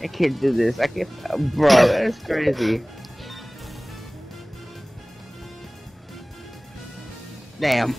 I can't do this. I can't. Bro, that's crazy. Damn.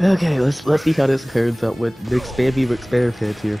Okay, let's let's see how this turns out with Nick Spammy McSpamfans here.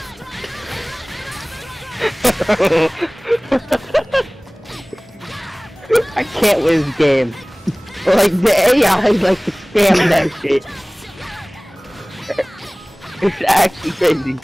I can't win this game. Like the AI like to spam that shit. It's actually crazy.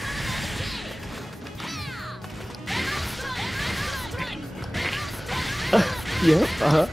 Yep, uh huh.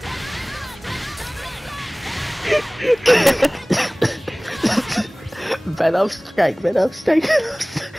Venom strike, Venom strike,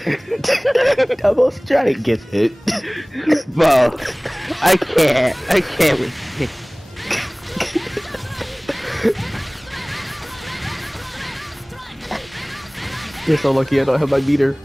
double strike gets hit. Bro, I can't. I can't win this game. You're so lucky I don't have my meter.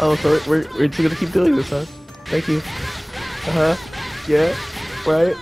Oh, so we're, we're just gonna keep doing this, huh? Thank you. Uh huh. Yeah. Right.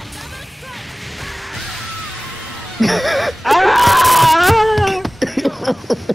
Ah!